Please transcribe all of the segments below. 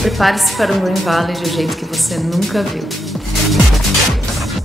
Prepare-se para o Green Valley de um jeito que você nunca viu.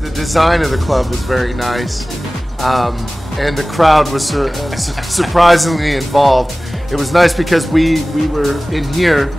The design of the club was very nice, um, and the crowd was su surprisingly involved. It was nice because we we were in here,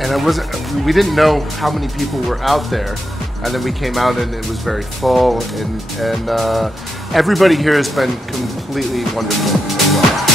and I wasn't. We didn't know how many people were out there, and then we came out and it was very full, and and uh, everybody here has been completely wonderful.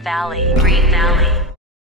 Valley. Green Valley.